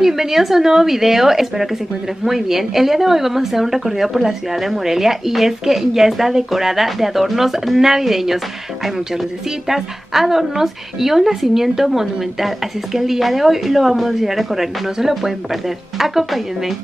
Bienvenidos a un nuevo video, espero que se encuentren muy bien. El día de hoy vamos a hacer un recorrido por la ciudad de Morelia Y es que ya está decorada de adornos navideños. Hay muchas lucecitas, adornos y un nacimiento monumental Así es que el día de hoy lo vamos a ir a recorrer, no se lo pueden perder. Acompáñenme.